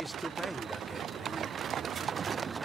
Sei stupenda, Catherine.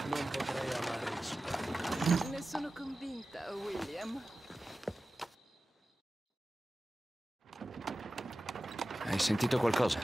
Non potrei amare nessuno. Ne sono convinta, William. Hai sentito qualcosa?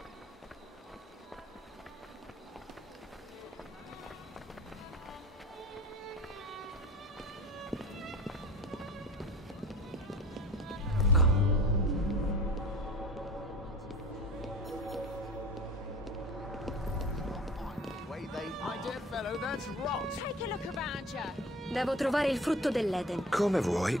Devo trovare il frutto dell'Eden. Come vuoi.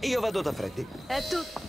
Io vado da Freddy. È tu.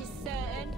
Is certain.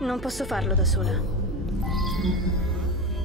Non posso farlo da sola.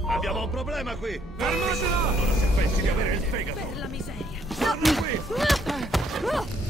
Abbiamo un problema qui! Fermatela! Allora se pensi di avere il fegato! Per la miseria. Torna qui!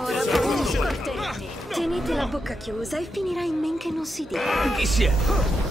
Ora voi scorterete. Tenete la bocca chiusa e finirà in men che non si dica. Chi siete?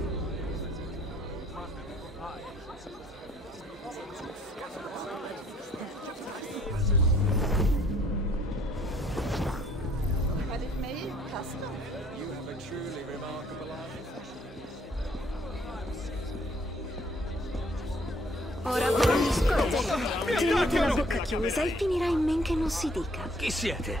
Ora voi scorterete. Tenete la bocca chiusa e finirà in men che non si dica. Chi siete?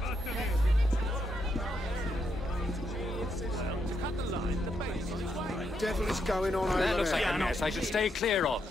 Devil is going on over That looks like there. a mess I should stay clear of.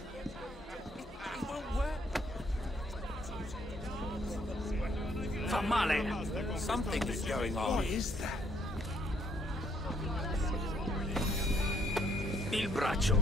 Fa male. Something is going on. What is that? Il braccio.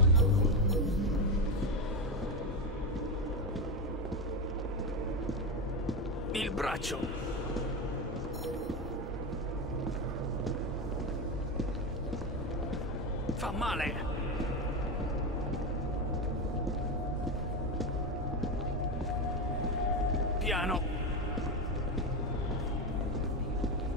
Il braccio.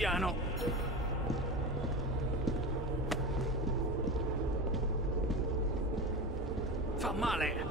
Piano. Fa male.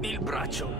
Il braccio.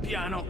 Piano.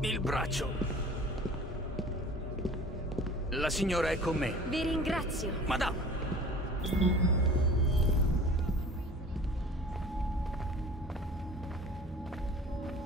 Il braccio. La signora è con me. Vi ringrazio. Madame!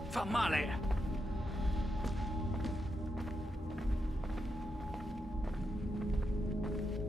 Fa male!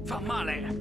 Fa male!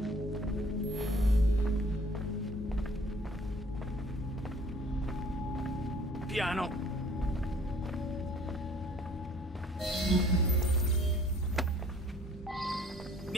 Piano!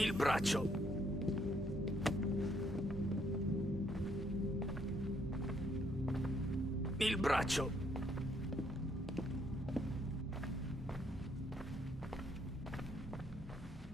Il braccio. Il braccio.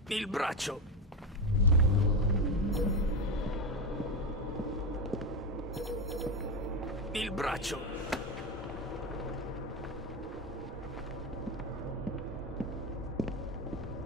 Il braccio. Il braccio.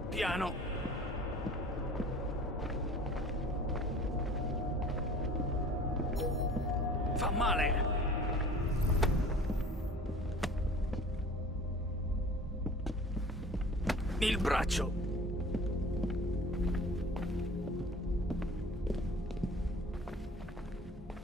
Piano.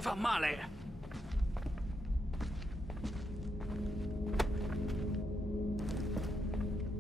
Fa male.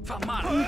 Fa male.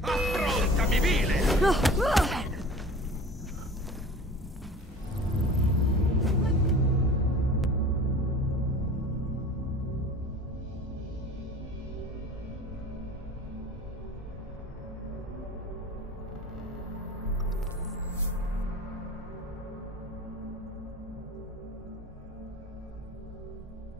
Affrontami, vile!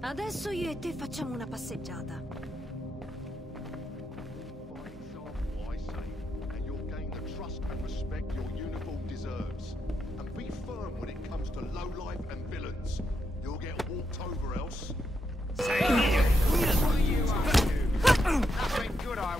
Adesso io e te facciamo una passeggiata.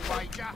wager.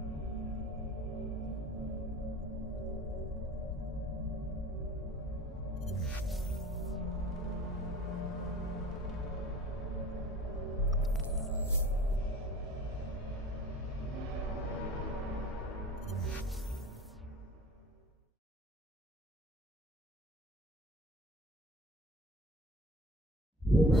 Thank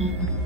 mm -hmm. you.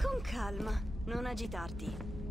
Con calma, non agitarti.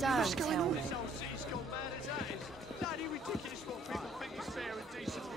Don't tell me.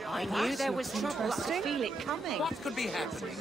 I knew there was trouble. I could feel it coming. What could be happening?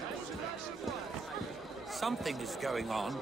Something is going on.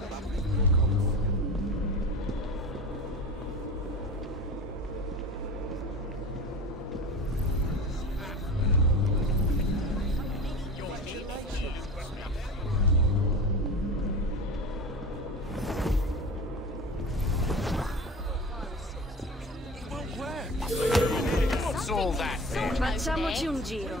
What's all that? Facciamoci un giro.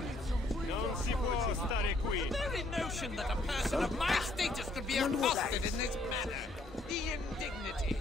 The very notion that a person of my status could be accosted in this manner. The indignity.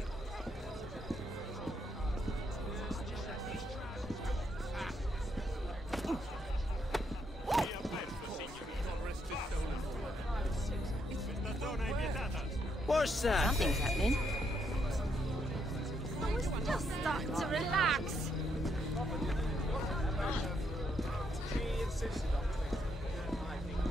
What's that? Something's happening. Just start to relax.